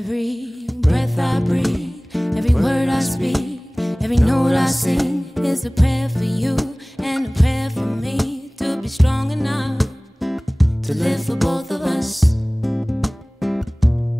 I breathe, every word I speak, every note I sing is a prayer for you and a prayer for me to be strong enough to live for both of us.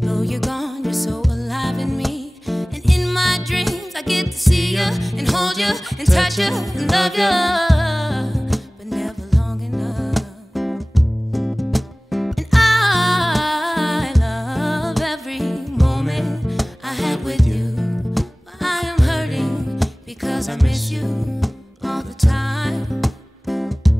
Though you're gone, you're so alive in me. And in my dreams, I get to see you and hold you and touch you and love you. Miss you all the time.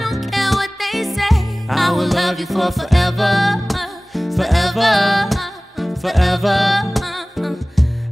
Don't care what they say. I will love you for forever, forever, forever.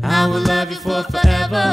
I will love you for forever.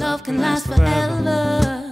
Love can last forever.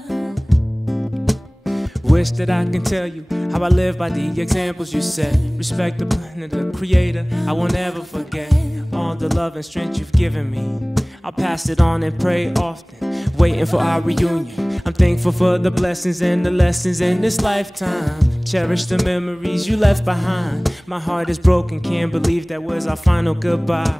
Wish that I can tell you how I live by the examples you set. Respect the planet, the creator. I will never forget all the love and strength you've given me. I'll pass it on and pray often, waiting for our reunion. I'm thankful for the blessings and the lessons in this lifetime. Cherish the memories you left behind. My heart is broken, can't believe that was our final goodbye.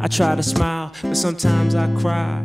I try to smile, but sometimes I cry.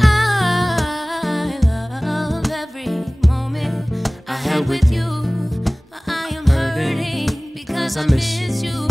I love every moment I had with you, but I am hurting because I miss you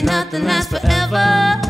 And nothing lasts forever,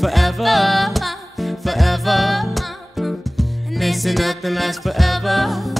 Forever, forever. And this ain't nothing lasts forever.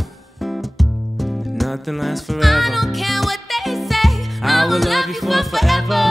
Nothing lasts forever. I don't care what they say. I will love you for forever,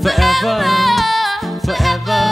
forever, forever.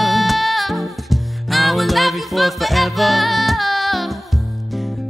I will love you for forever.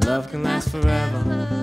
Love can last forever.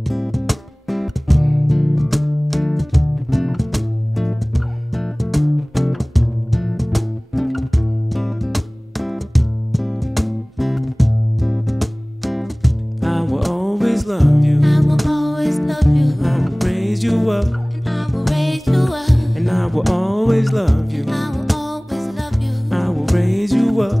You up, and I will raise you up. and I will always love you. I will always love you. I will raise you up.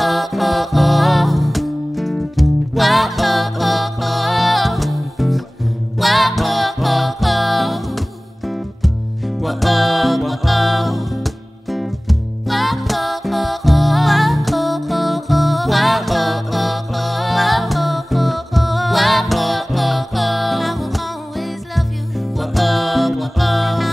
Oh,